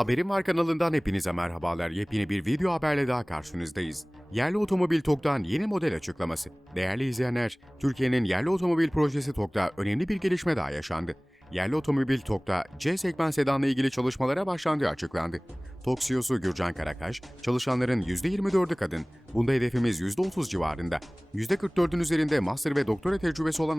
Haberim Var kanalından hepinize merhabalar. Yepyeni bir video haberle daha karşınızdayız. Yerli otomobil TOG'dan yeni model açıklaması. Değerli izleyenler, Türkiye'nin yerli otomobil projesi TOG'da önemli bir gelişme daha yaşandı. Yerli otomobil TOG'da C segment sedanla ilgili çalışmalara başlandığı açıklandı. TOG CEO'su Gürcan Karakaş, çalışanların %24'ü kadın, bunda hedefimiz %30 civarında. %44'ün üzerinde master ve doktora tecrübesi olan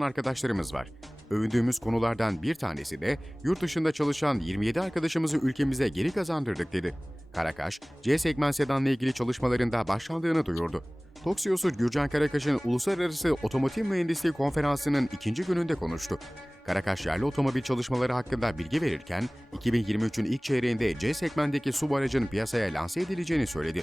arkadaşlarımız var. Övündüğümüz konulardan bir tanesi de yurt dışında çalışan 27 arkadaşımızı ülkemize geri kazandırdık dedi. Karakaş, C segment sedanla ilgili çalışmalarında başlandığını duyurdu. TOG CEO'su Gürcan Karakaş'ın Uluslararası Otomotiv Mühendisliği Konferansı'nın ikinci gününde konuştu. Karakaş yerli otomobil çalışmaları hakkında bilgi verirken, 2023'ün ilk çeyreğinde C segmentindeki SUV aracın piyasaya lanse edileceğini söyledi.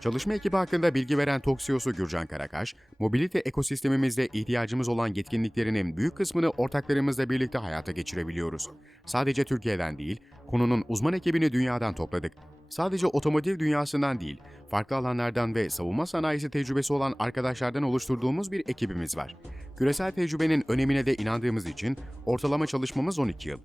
Çalışma ekibi hakkında bilgi veren TOG CEO'su Gürcan Karakaş, mobilite ekosistemimizde ihtiyacımız olan yetkinliklerinin büyük kısmını ortaklarımızla birlikte hayata geçirebiliyoruz. Sadece Türkiye'den değil, konunun uzman ekibini dünyadan topladık. Sadece otomotiv dünyasından değil, farklı alanlardan ve savunma sanayisi tecrübesi olan arkadaşlardan oluşturduğumuz bir ekibimiz var. Küresel tecrübenin önemine de inandığımız için ortalama çalışmamız 12 yıl.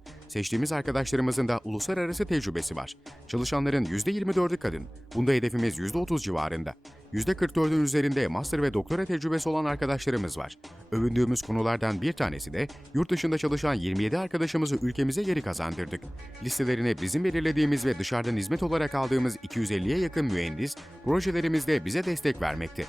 Seçtiğimiz arkadaşlarımızın da uluslararası tecrübesi var. Çalışanların %24'ü kadın. Bunda hedefimiz %30 civarında. %44'ün üzerinde master ve doktora tecrübesi olan arkadaşlarımız var. Övündüğümüz konulardan bir tanesi de yurt dışında çalışan 27 arkadaşımızı ülkemize geri kazandırdık. Listelerine bizim belirlediğimiz ve dışarıdan hizmet olarak aldığımız 250'ye yakın mühendis projelerimizde bize destek vermekte.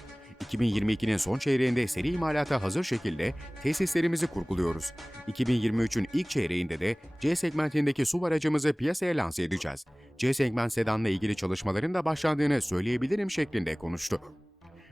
2022'nin son çeyreğinde seri imalata hazır şekilde tesislerimizi kurguluyoruz. 2023'ün ilk çeyreğinde de C segmentindeki SUV aracımızı piyasaya lanse edeceğiz. C segment sedanla ilgili çalışmaların da başlandığını söyleyebilirim şeklinde konuştu.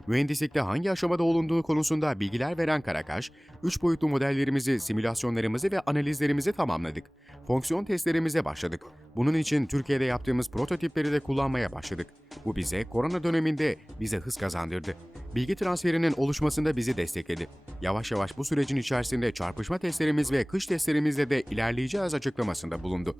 Mühendislikte hangi aşamada olunduğu konusunda bilgiler veren Karakaş, 3 boyutlu modellerimizi, simülasyonlarımızı ve analizlerimizi tamamladık. Fonksiyon testlerimize başladık. Bunun için Türkiye'de yaptığımız prototipleri de kullanmaya başladık. Bu bize korona döneminde bize hız kazandırdı. Bilgi transferinin oluşmasında bizi destekledi. Yavaş yavaş bu sürecin içerisinde çarpışma testlerimiz ve kış testlerimizle de ilerleyeceğiz açıklamasında bulundu.